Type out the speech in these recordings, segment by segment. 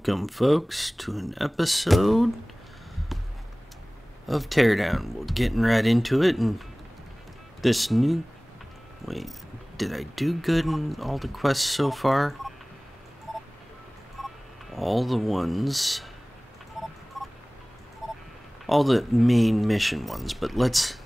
Welcome, folks, to an episode of Teardown. We're getting right into it, and this new. Wait, did I do good in all the quests so far? All the ones. All the main mission ones, but let's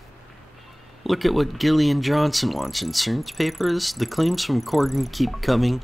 look at what Gillian Johnson wants. Insurance papers. The claims from Gordon keep coming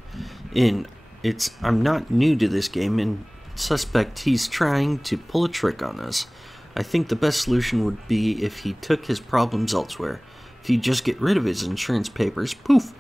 in it's I'm not new to this game and suspect he's trying to pull a trick on us. I think the best solution would be if he took his problems elsewhere. If he'd just get rid of his insurance papers, poof.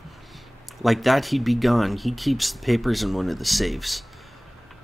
Like that he'd be gone. He keeps the papers in one of the safes.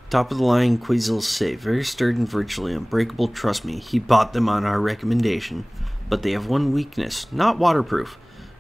Top of the line Quilez safe. Very sturdy and virtually unbreakable, trust me. He bought them on our recommendation. But they have one weakness. Not waterproof.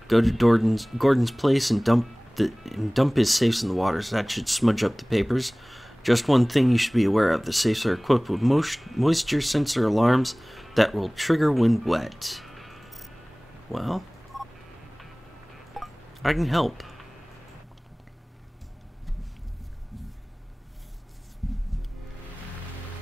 Go to Gordon's, Gordon's place and dump the, and dump his safes in the water, so that should smudge up the papers. Just one thing you should be aware of. The safes are equipped with moisture sensor alarms that will trigger when wet. Well, I can help.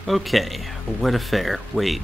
Okay, a wet affair. Wait.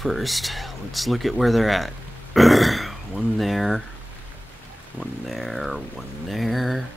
First, let's look at where they're at. one there, one there, one there.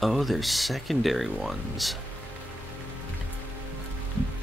Oh, there's secondary ones.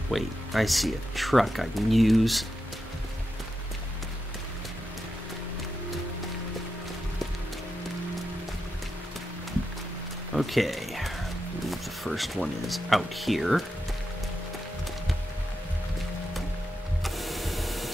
Wait, I see a truck I can use. Okay, I believe the first one is out here.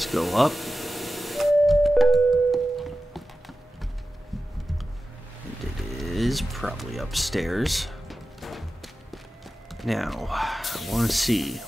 Go up. And it is probably upstairs. Now, I want to see.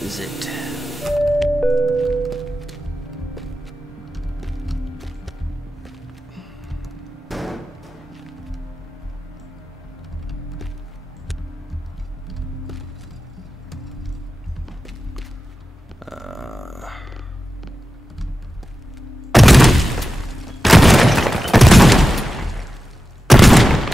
Is it...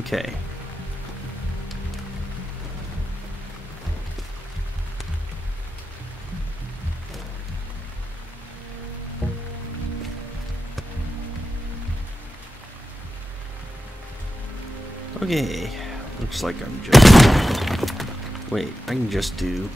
Okay. Okay, looks like I'm just... Wait, I can just do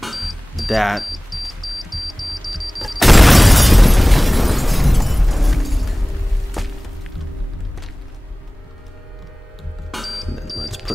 that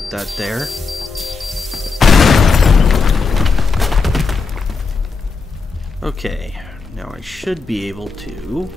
that there. Okay, now I should be able to...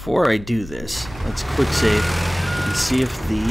before I do this, let's quick save and see if the...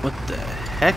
What the heck?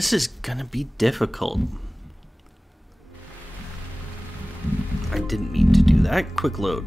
This is gonna be difficult. I didn't mean to do that. Quick load.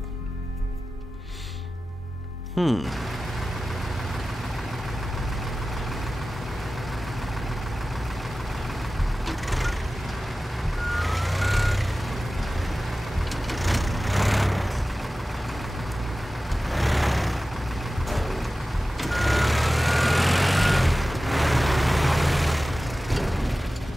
Hmm.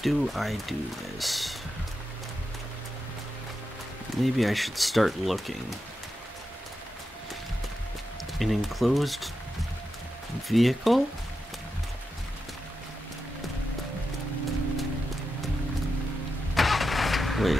Do I do this? Maybe I should start looking. An enclosed vehicle? Wait.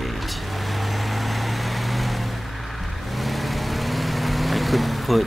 I could put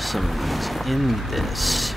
some of these in this.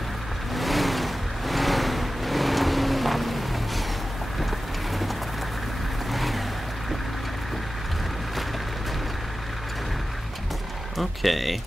Okay.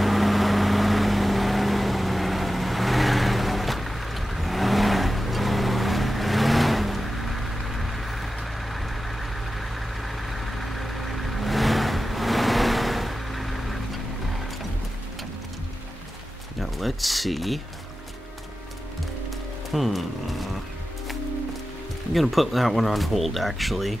I'm put that one on hold actually.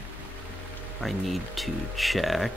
I need to check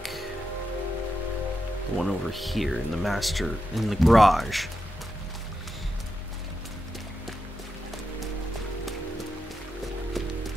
the one over here in the master in the garage.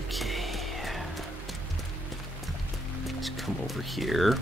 Okay. Let's come over here.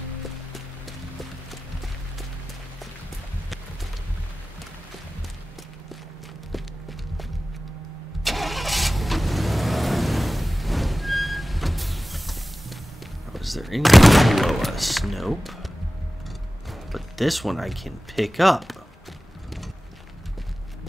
This one I can pick up.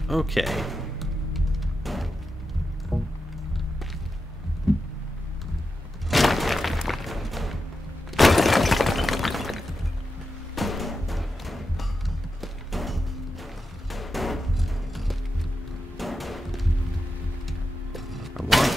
Okay.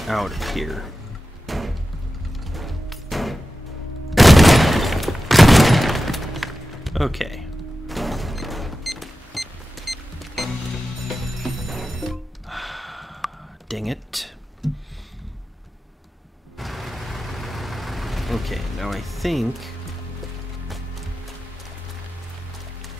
Out of here. Think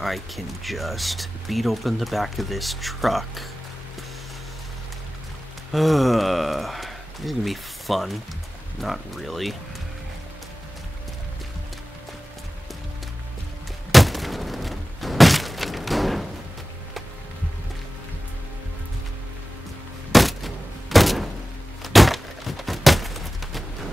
I can just beat open the back of this truck. Uh, this is gonna be fun. Not really.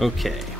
Okay.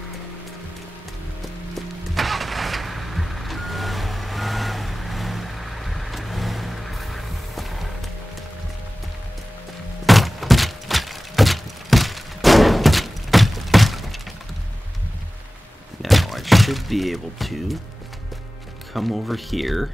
come over here,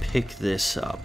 pick this up.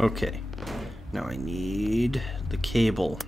Okay. Now I need the cable.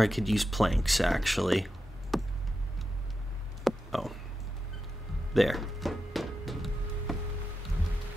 I could use planks, actually. Oh. There.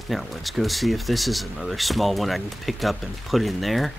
Now let's go see if this is another small one I can pick up and put in there.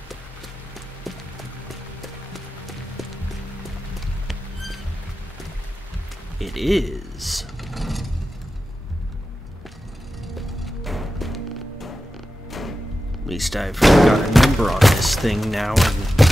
It is. At least I've got a number on this thing now and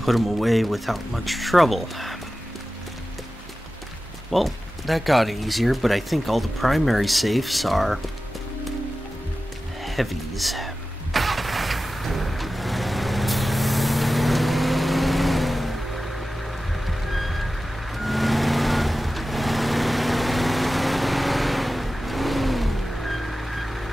put them away without much trouble. Well, that got easier, but I think all the primary safes are heavies.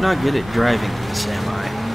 Not good at driving this, am I?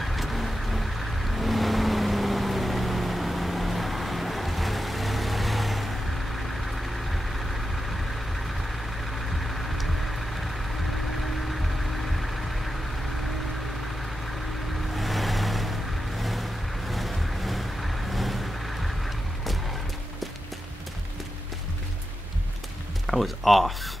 I was off.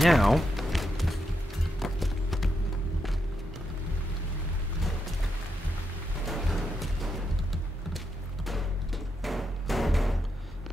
Now,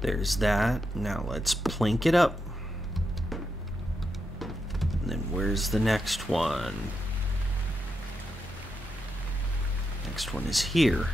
there's that. Now let's plink it up. And then where's the next one? Next one is here.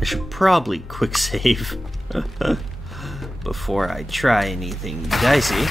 I should probably quick save before I try anything dicey.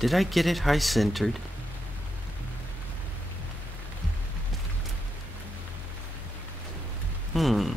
Did I get it high centered? Hmm.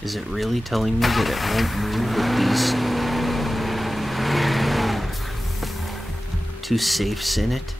Is it really telling me that it won't move with these two safes in it?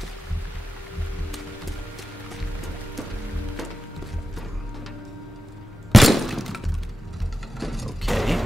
Okay.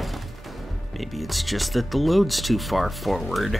Maybe it's just that the load's too far forward.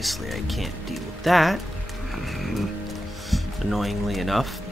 Obviously I can't deal with that. Mm-hmm. Annoyingly enough.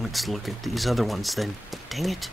Let's look at these other ones then. Dang it.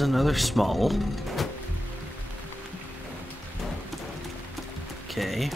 Another small. Okay.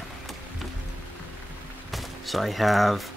So I have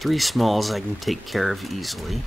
three smalls I can take care of easily.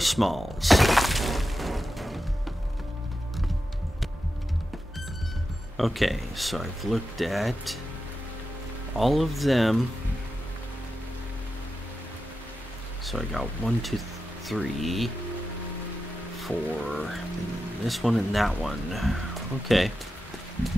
Smalls. Okay, so I've looked at all of them. So I got one, two, three, four, this one and that one. Okay.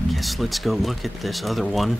Guess let's go look at this other one.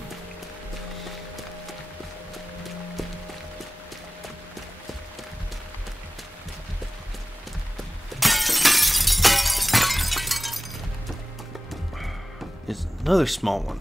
Another small one.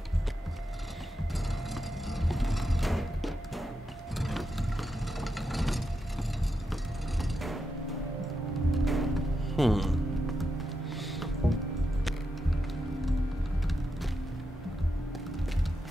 Hmm.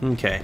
Okay.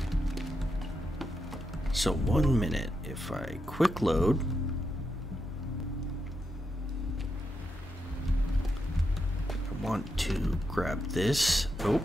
So one minute, if I quick load. I want to grab this. Oh.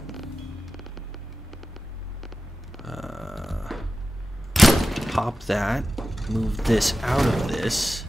Pop that. Move this out of this.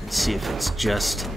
And see if it's just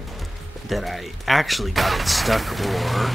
that I actually got it stuck or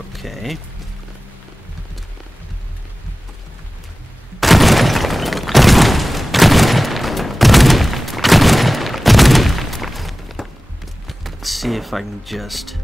Okay. Let's see if I can just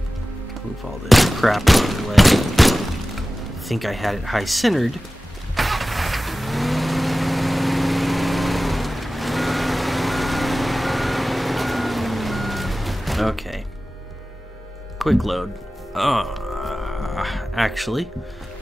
move all this crap out of the way. Think I had it high centered. Okay. Quick load. Oh actually,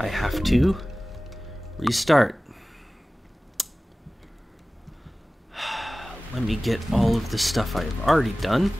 I have to restart. Let me get all of the stuff I have already done.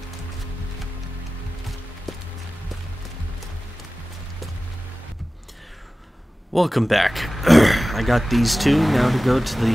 Welcome back. I got these two, now to go to the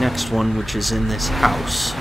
next one, which is in this house.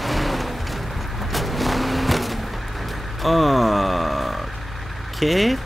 Okay.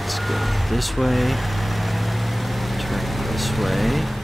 Let's go this way, turn this way.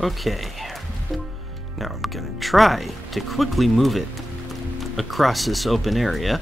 Okay. Now I'm gonna try to quickly move it across this open area.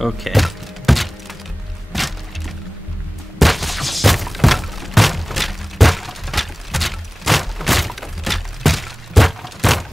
Okay.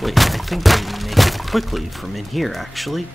Wait, I think I quickly from in here, actually.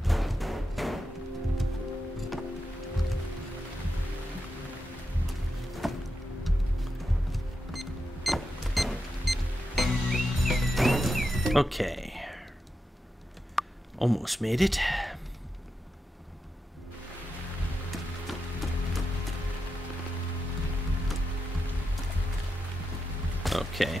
Okay.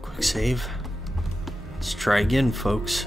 Quick save. Let's try again, folks.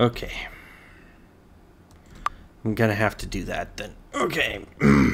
Okay. I'm gonna have to do that then. Okay.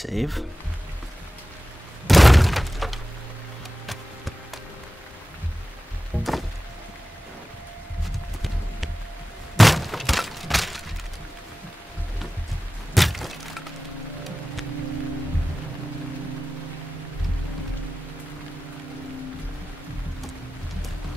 save.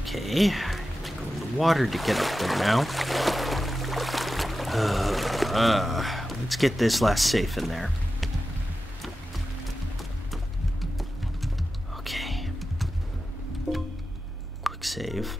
Okay, I have to go in the water to get up there now. Uh, uh, let's get this last safe in there. Save.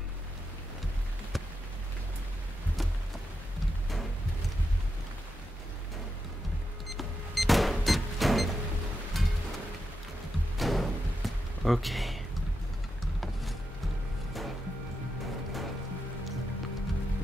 Okay.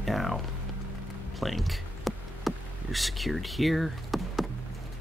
Now, plank. You're secured here.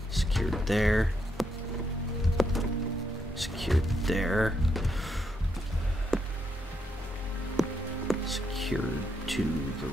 Secured there. Secured there.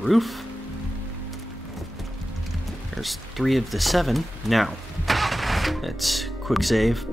Roof. There's three of the seven. Now, let's quick save.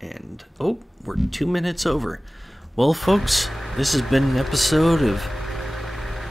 And, oh, we're two minutes over. Well, folks, this has been an episode of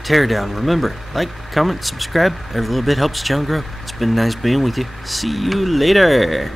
Teardown. Remember, like, comment, subscribe. Every little bit helps channel grow. It's been nice being with you. See you later.